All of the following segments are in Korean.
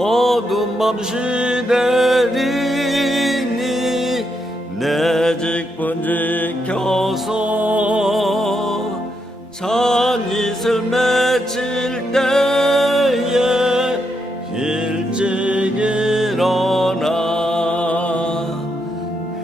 어둠 밤 시대리니 내 직분 지켜서 잔이슬 맺힐 때에 일찍 일어나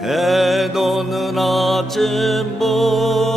해도는 아침부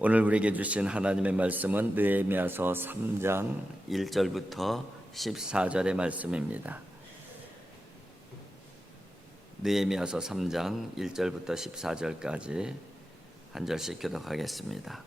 오늘 우리에게 주신 하나님의 말씀은 느헤미야서 3장 1절부터 14절의 말씀입니다. 느헤미야서 3장 1절부터 14절까지 한 절씩 교독하겠습니다.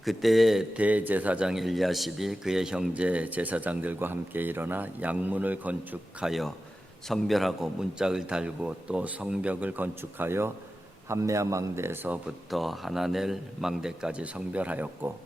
그때 대제사장 엘리야십이 그의 형제 제사장들과 함께 일어나 양문을 건축하여 성별하고 문짝을 달고 또 성벽을 건축하여 한메아 망대에서부터 하나넬 망대까지 성별하였고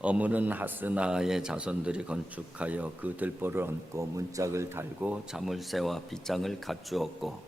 어무는 하스나의 자손들이 건축하여 그 들보를 얹고 문짝을 달고 자물쇠와 빗장을 갖추었고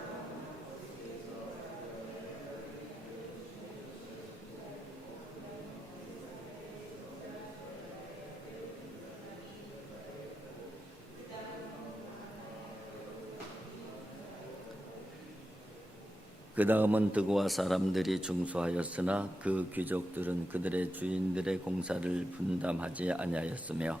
그 다음은 드고와 사람들이 중수하였으나 그 귀족들은 그들의 주인들의 공사를 분담하지 아니하였으며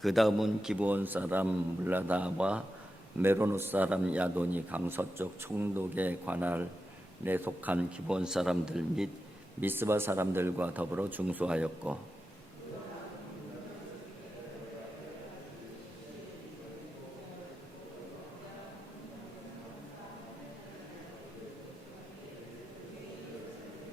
그 다음은 기브온 사람 물라다와 메로노 사람 야돈이 강서쪽 총독의 관할에 속한 기브온 사람들 및 미스바 사람들과 더불어 중소하였고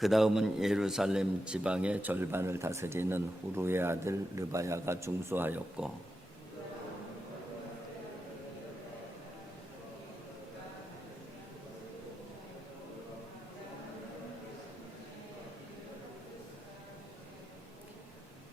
그 다음은 예루살렘 지방의 절반을 다스리는 후루의 아들 르바야가 중소하였고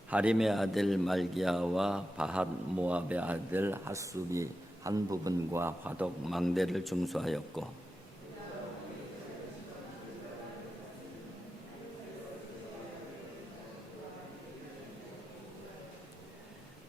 하림의 아들 말기야와 바핫 모압의 아들 하수비 한 부분과 화덕 망대를 중수하였고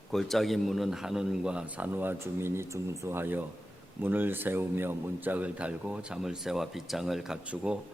골짜기 문은 한운과 산우와 주민이 중수하여 문을 세우며 문짝을 달고 자물쇠와 빗장을 갖추고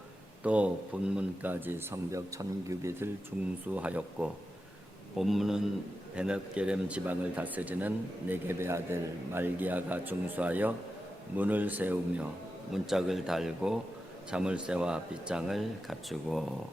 또 본문까지 성벽 천규빗을 중수하였고 본문은 베넷게렘 지방을 다스리는 네겝의 아들 말기야가 중수하여 문을 세우며 문짝을 달고 자물쇠와 빗장을 갖추고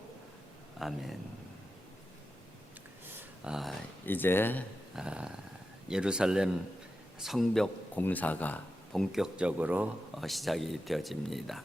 아멘. 아, 이제 아, 예루살렘 성벽 공사가 본격적으로 어, 시작이 되어집니다.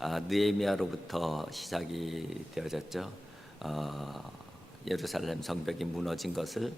아, 느헤미야로부터 시작이 되어졌죠. 어, 예루살렘 성벽이 무너진 것을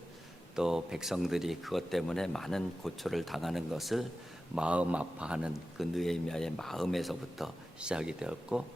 또 백성들이 그것 때문에 많은 고초를 당하는 것을 마음 아파하는 그 느헤미야의 마음에서부터 시작이 되었고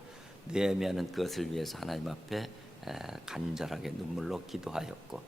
느헤미야는 그것을 위해서 하나님 앞에 에, 간절하게 눈물로 기도하였고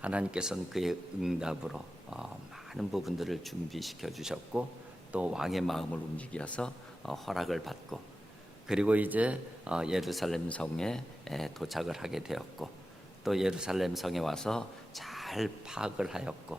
하나님께서는 그의 응답으로 어, 많은 부분들을 준비시켜 주셨고 또 왕의 마음을 움직여서 어, 허락을 받고 그리고 이제 어, 예루살렘 성에 에, 도착을 하게 되었고 또 예루살렘 성에 와서 잘 파악을 하였고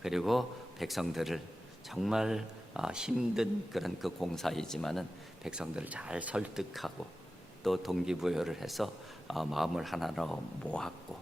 그리고 백성들을 정말 어, 힘든 그런 그 공사이지만은 백성들을 잘 설득하고 또 동기부여를 해서 어, 마음을 하나로 모았고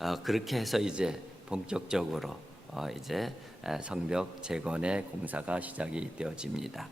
어, 그렇게 해서 이제 본격적으로 어, 이제 에, 성벽 재건의 공사가 시작이 되어집니다.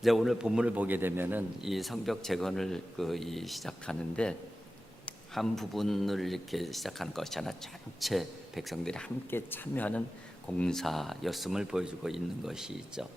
이제 오늘 본문을 보게 되면은 이 성벽 재건을 그 이 시작하는데 한 부분을 이렇게 시작하는 것이 아니라 전체 백성들이 함께 참여하는 공사였음을 보여주고 있는 것이 있죠.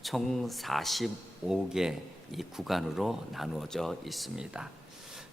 총 45개 이 구간으로 나누어져 있습니다.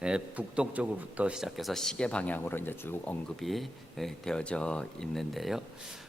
예, 북동쪽으로부터 시작해서 시계 방향으로 이제 쭉 언급이 예, 되어져 있는데요.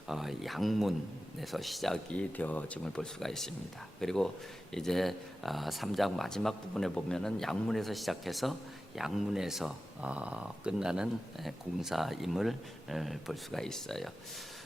어, 양문에서 시작이 되어짐을 볼 수가 있습니다. 그리고 이제 어, 3장 마지막 부분에 보면은 양문에서 시작해서 양문에서 어, 끝나는 예, 공사임을 예, 볼 수가 있어요.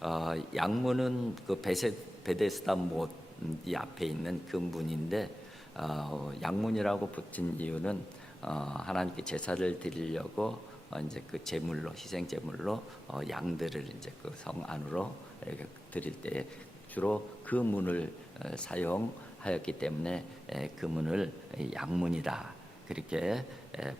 어, 양문은 그 베세, 베데스다 못이 앞에 있는 그 문인데 어, 양문이라고 붙인 이유는 어, 하나님께 제사를 드리려고 어, 이제 그 제물로 희생 제물로 어, 양들을 이제 그 성 안으로 이렇게 드릴 때 주로 그 문을 어, 사용하였기 때문에 에, 그 문을 양문이라 그렇게 에,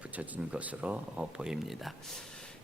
붙여진 것으로 어, 보입니다.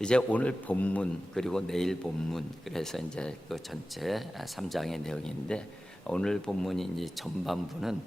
이제 오늘 본문 그리고 내일 본문 그래서 이제 그 전체 3장의 내용인데 오늘 본문이 이제 전반부는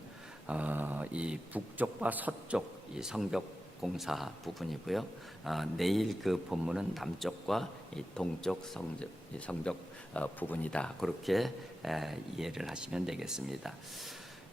어, 이 북쪽과 서쪽 이 성벽 공사 부분이고요. 아, 내일 그 본문은 남쪽과 이 동쪽 성적, 이 성벽 어, 부분이다. 그렇게 에, 이해를 하시면 되겠습니다.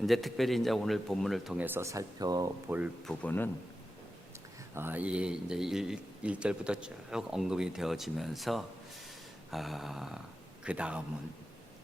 이제 특별히 이제 오늘 본문을 통해서 살펴볼 부분은 아, 이 이제 1, 절부터쭉 언급이 되어지면서 아, 그 다음은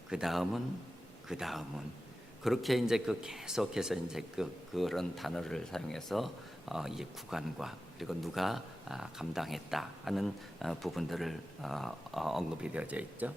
그 다음은 그 다음은. 그렇게 이제 그 계속해서 이제 그 그런 단어를 사용해서 어, 이 구간과 그리고 누가 아, 감당했다 하는 어, 부분들을 어, 어, 언급이 되어져 있죠.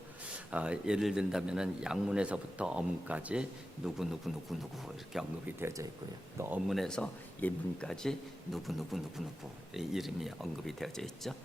어, 예를 든다면은 양문에서부터 어문까지 누구 누구 누구 누구 이렇게 언급이 되어져 있고요. 또 어문에서 예문까지 누구 누구 누구 누구 이름이 언급이 되어져 있죠.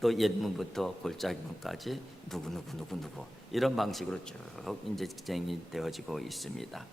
또 옛문부터 골짜기문까지 누구 누구 누구 누구 이런 방식으로 쭉 이제 진행이 되어지고 있습니다.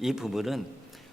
이 부분은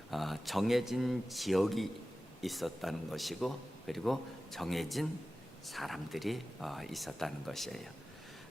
어, 정해진 지역이 있었다는 것이고 그리고 정해진 사람들이 어, 있었다는 것이에요.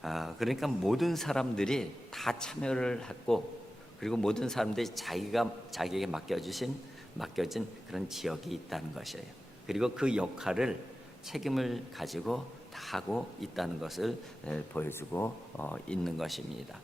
아, 그러니까 모든 사람들이 다 참여를 했고 그리고 모든 사람들이 자기가 자기에게 맡겨주신 맡겨진 그런 지역이 있다는 것이에요. 그리고 그 역할을 책임을 가지고 다 하고 있다는 것을 에, 보여주고 어, 있는 것입니다.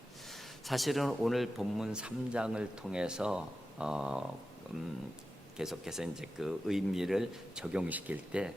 사실은 오늘 본문 3장을 통해서 어, 음, 계속해서 이제 그 의미를 적용시킬 때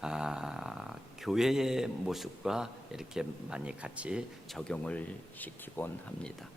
아, 교회의 모습과 이렇게 많이 같이 적용을 시키곤 합니다.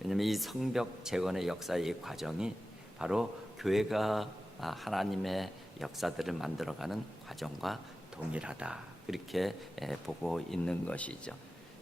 왜냐하면 이 성벽 재건의 역사의 과정이 바로 교회가 아, 하나님의 역사들을 만들어가는 과정과 동일하다 그렇게 에, 보고 있는 것이죠.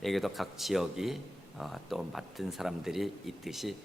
여기도 각 지역이 어, 또 맡은 사람들이 있듯이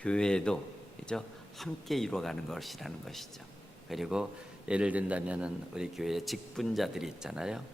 교회도 그죠 함께 이루어가는 것이라는 것이죠. 그리고 예를 든다면은 우리 교회 직분자들이 있잖아요.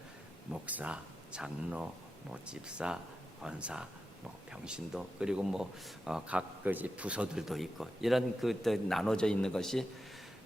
목사, 장로, 뭐 집사, 권사, 뭐 병신도 그리고 뭐각 그 부서들도 있고 이런 그 나눠져 있는 것이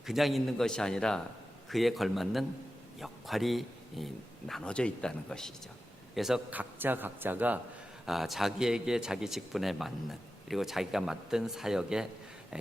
그냥 있는 것이 아니라 그에 걸맞는 역할이 이, 나눠져 있다는 것이죠. 그래서 각자 각자가 아, 자기에게 자기 직분에 맞는 그리고 자기가 맡은 사역에 에,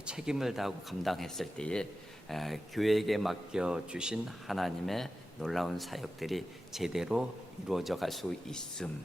책임을 다하고 감당했을 때에 에, 교회에게 맡겨 주신 하나님의 놀라운 사역들이 제대로 이루어져 갈 수 있음.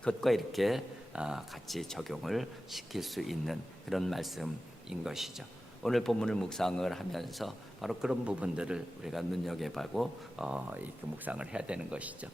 그것과 이렇게 아, 같이 적용을 시킬 수 있는 그런 말씀인 것이죠. 오늘 본문을 묵상을 하면서 바로 그런 부분들을 우리가 눈여겨보고 어, 이렇게 묵상을 해야 되는 것이죠.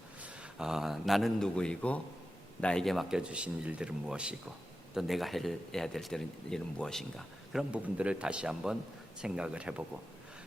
어, 나는 누구이고 나에게 맡겨주신 일들은 무엇이고 또 내가 해야 될 일은 무엇인가 그런 부분들을 다시 한번 생각을 해보고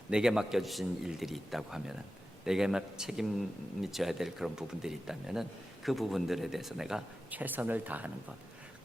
내게 맡겨주신 일들이 있다고 하면은 내게 막 책임이 져야 될 그런 부분들이 있다면은 그 부분들에 대해서 내가 최선을 다하는 것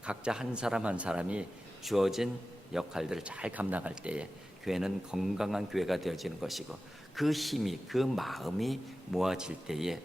각자 한 사람 한 사람이 주어진 역할들을 잘 감당할 때에 교회는 건강한 교회가 되어지는 것이고 그 힘이 그 마음이 모아질 때에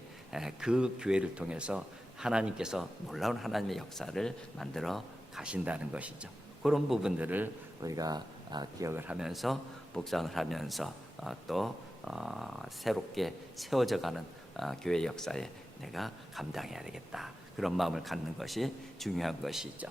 그 교회를 통해서 하나님께서 놀라운 하나님의 역사를 만들어 가신다는 것이죠. 그런 부분들을 우리가 아, 기억을 하면서 묵상을 하면서 어, 또 어, 새롭게 세워져가는 아, 교회 역사에 내가 감당해야 되겠다. 그런 마음을 갖는 것이 중요한 것이죠.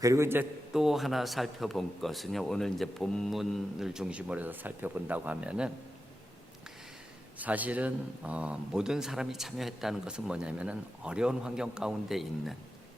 그리고 이제 또 하나 살펴본 것은요. 오늘 이제 본문을 중심으로 해서 살펴본다고 하면은 사실은 어, 모든 사람이 참여했다는 것은 뭐냐면은 어려운 환경 가운데 있는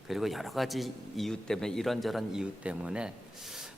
그리고 여러 가지 이유 때문에 이런저런 이유 때문에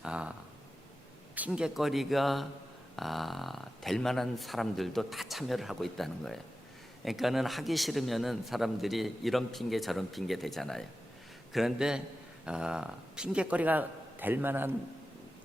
아, 핑계거리가 아, 될 만한 사람들도 다 참여를 하고 있다는 거예요. 그러니까는 하기 싫으면은 사람들이 이런 핑계 저런 핑계 되잖아요. 그런데 아, 핑계거리가 될 만한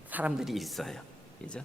사람들이 있어요. 그죠?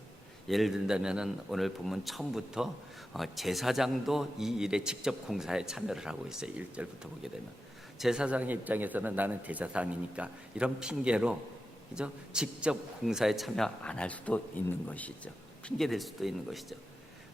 예를 든다면은 오늘 보면 처음부터 어, 제사장도 이 일에 직접 공사에 참여를 하고 있어요. 1절부터 보게 되면. 제사장의 입장에서는 나는 대사장이니까 이런 핑계로 그죠? 직접 공사에 참여 안 할 수도 있는 것이죠. 핑계 될 수도 있는 것이죠.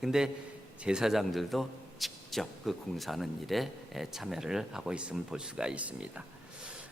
근데 제사장들도 직접 그 공사하는 일에 참여를 하고 있음을 볼 수가 있습니다.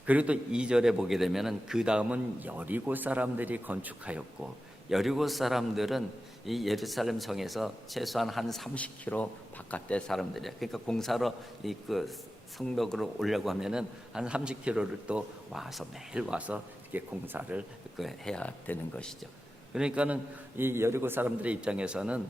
그리고 또 2절에 보게 되면은 그 다음은 여리고 사람들이 건축하였고 여리고 사람들은 이 예루살렘 성에서 최소한 한 30km 바깥의 사람들이야. 그러니까 공사로 이 그 성벽으로 오려고 하면은 한 30km를 또 와서 매일 와서 이렇게 공사를 그 해야 되는 것이죠. 그러니까는 이 여리고 사람들의 입장에서는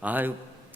아유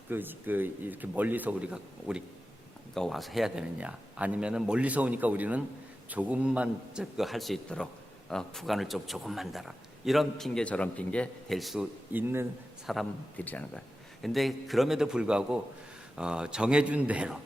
그, 그 이렇게 멀리서 우리가 우리가 와서 해야 되느냐 아니면은 멀리서 오니까 우리는 조금만 그할수 있도록 어, 구간을 좀 조금만 달아 이런 핑계 저런 핑계 될 수 있는 사람들이라는 거예요. 근데 그럼에도 불구하고 어, 정해준 대로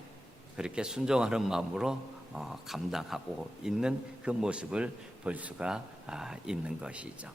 그렇게 순종하는 마음으로 어, 감당하고 있는 그 모습을 볼 수가 아, 있는 것이죠.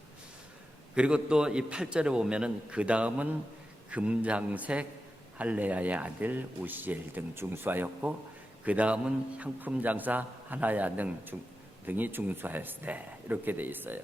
그리고 또 이 8절에 보면은 그 다음은 금장색 할레야의 아들 우시엘 등 중수하였고 그 다음은 향품 장사 하나야 등 중, 등이 중수하였으되 이렇게 돼 있어요.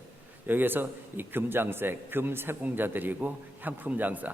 여기에서 이 금장색 금 세공자들이고 향품 장사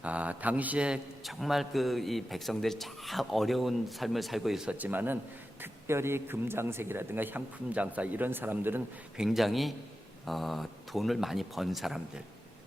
아, 당시에 정말 그 이 백성들이 참 어려운 삶을 살고 있었지만은 특별히 금장색이라든가 향품 장사 이런 사람들은 굉장히 어, 돈을 많이 번 사람들,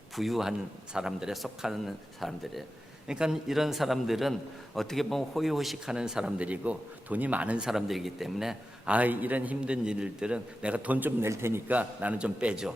부유한 사람들에 속하는 사람들이에요. 그러니까 이런 사람들은 어떻게 보면 호의호식하는 사람들이고 돈이 많은 사람들이기 때문에 아 이런 힘든 일들은 내가 돈 좀 낼 테니까 나는 좀 빼줘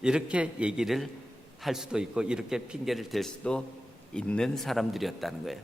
이렇게 얘기를 할 수도 있고 이렇게 핑계를 댈 수도 있는 사람들이었다는 거예요.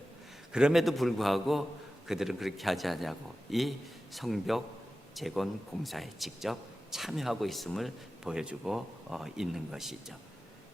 그럼에도 불구하고 그들은 그렇게 하지 않냐고 이 성벽 재건 공사에 직접 참여하고 있음을 보여주고 어, 있는 것이죠.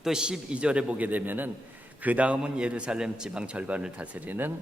또 12절에 보게 되면은 그 다음은 예루살렘 지방 절반을 다스리는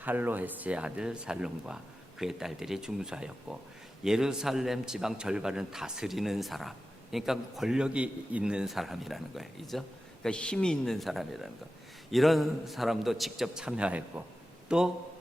할로헤스의 아들 살룸과 그의 딸들이 중수하였고 예루살렘 지방 절반을 다스리는 사람 그러니까 권력이 있는 사람이라는 거예요 그죠? 그러니까 힘이 있는 사람이라는 거 이런 사람도 직접 참여했고 또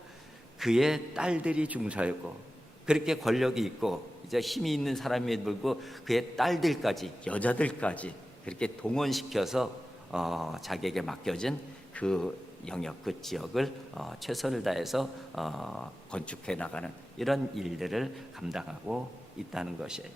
그의 딸들이 중수하였고 그렇게 권력이 있고 이제 힘이 있는 사람이 들고 그의 딸들까지 여자들까지 그렇게 동원시켜서 어, 자기에게 맡겨진 그 영역 그 지역을 어, 최선을 다해서 어, 건축해 나가는 이런 일들을 감당하고 있다는 것이에요.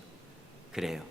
그래요.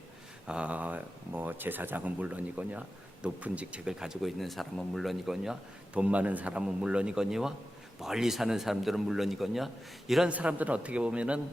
어, 뭐 제사장은 물론이거냐 높은 직책을 가지고 있는 사람은 물론이거냐 돈 많은 사람은 물론이거니와 멀리 사는 사람들은 물론이거냐 이런 사람들은 어떻게 보면은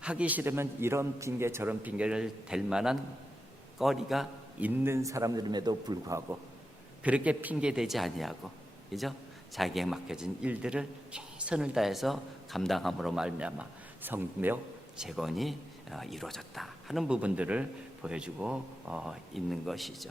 하기 싫으면 이런 핑계 저런 핑계를 댈 만한 거리가 있는 사람들임에도 불구하고 그렇게 핑계 대지 아니하고 그죠? 자기에게 맡겨진 일들을 최선을 다해서 감당함으로 말미암아 성묘 재건이 어, 이루어졌다 하는 부분들을 보여주고 어, 있는 것이죠.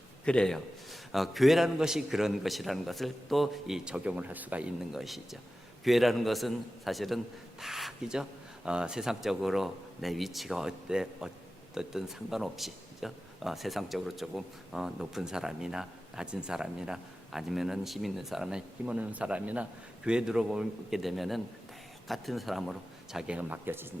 그래요. 어, 교회라는 것이 그런 것이라는 것을 또 이 적용을 할 수가 있는 것이죠. 교회라는 것은 사실은 다 그죠? 어, 세상적으로 내 위치가 어때 어떻든 상관없이 그죠? 어, 세상적으로 조금 어, 높은 사람이나 낮은 사람이나 아니면은 힘 있는 사람이나 힘 없는 사람이나 교회 들어오게 되면은 똑같은 사람으로 자기가 맡겨진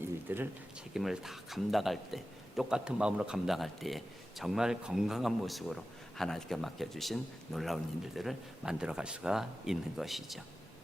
일들을 책임을 다 감당할 때 똑같은 마음으로 감당할 때에 정말 건강한 모습으로 하나님께 맡겨주신 놀라운 일들을 만들어갈 수가 있는 것이죠.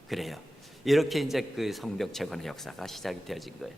그래요. 이렇게 이제 그 성벽 재건의 역사가 시작이 되어진 거예요.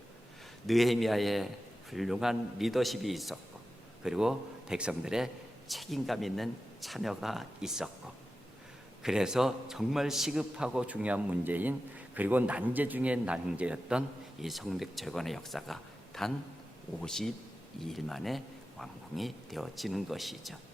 느헤미야의 훌륭한 리더십이 있었고, 그리고 백성들의 책임감 있는 참여가 있었고, 그래서 정말 시급하고 중요한 문제인 그리고 난제 중에 난제였던 이 성벽 재건의 역사가 단 52일 만에 완공이 되어지는 것이죠.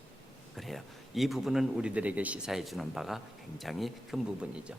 그래요. 이 부분은 우리들에게 시사해 주는 바가 굉장히 큰 부분이죠.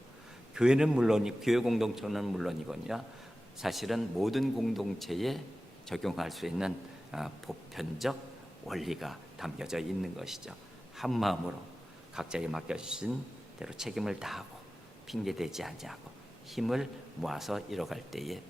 교회는 물론 교회 공동체는 물론이거니와 사실은 모든 공동체에 적용할 수 있는 아, 보편적 원리가 담겨져 있는 것이죠. 한 마음으로 각자에게 맡겨주신 대로 책임을 다하고 핑계 대지 아니하고 힘을 모아서 이뤄갈 때에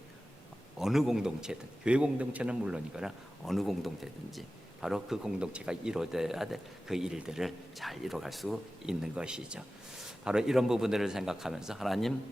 어느 공동체든 교회 공동체는 물론이거나 어느 공동체든지 바로 그 공동체가 이루어져야 될 그 일들을 잘 이뤄갈 수 있는 것이죠. 바로 이런 부분들을 생각하면서 하나님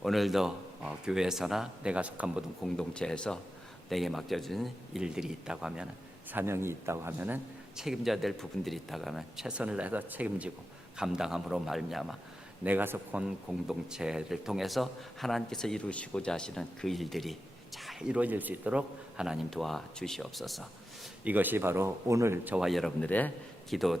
오늘도 어, 교회에서나 내가 속한 모든 공동체에서 내게 맡겨진 일들이 있다고 하면 사명이 있다고 하면은 책임져야 될 부분들이 있다고 하면 최선을 다해서 책임지고 감당함으로 말미암아 내가 속한 공동체를 통해서 하나님께서 이루시고자 하시는 그 일들이 잘 이루어질 수 있도록 하나님 도와 주시옵소서. 이것이 바로 오늘 저와 여러분들의 기도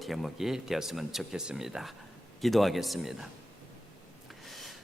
제목이 되었으면 좋겠습니다. 기도하겠습니다.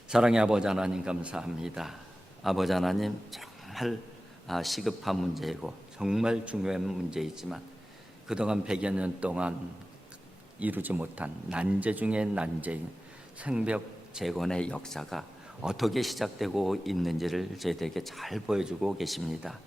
사랑의 아버지 하나님 감사합니다. 아버지 하나님 정말 아, 시급한 문제이고 정말 중요한 문제이지만 그동안 100여 년 동안 이루지 못한 난제 중의 난제인 생벽 재건의 역사가 어떻게 시작되고 있는지를 저희들에게 잘 보여주고 계십니다.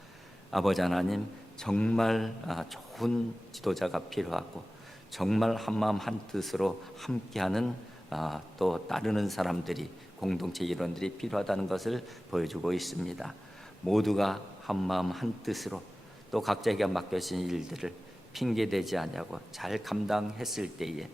아버지 하나님 정말 아, 좋은 지도자가 필요하고 정말 한마음 한뜻으로 함께하는 아, 또 따르는 사람들이 공동체 일원들이 필요하다는 것을 보여주고 있습니다. 모두가 한마음 한뜻으로 또 각자에게 맡겨진 일들을 핑계대지 않냐고 잘 감당했을 때에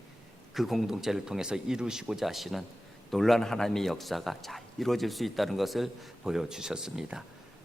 그 공동체를 통해서 이루시고자 하시는 놀란 하나님의 역사가 잘 이루어질 수 있다는 것을 보여주셨습니다.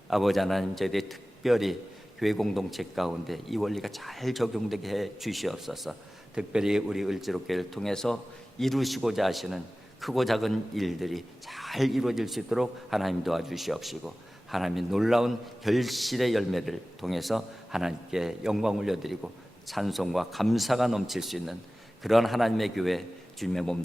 아버지 하나님 저희들 특 별히 교회 공동체 가운데 이 원리가 잘 적용되게 해 주시옵소서. 특별히 우리 을지로교회를 통해서 이루시고자 하시는 크고 작은 일들이 잘 이루어질 수 있도록 하나님 도와주시옵시고 하나님의 놀라운 결실의 열매를 통해서 하나님께 영광 올려드리고 찬송과 감사가 넘칠 수 있는 그런 하나님의 교회 주님의 몸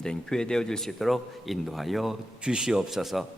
된 교회 되어질 수 있도록 인도하여 주시옵소서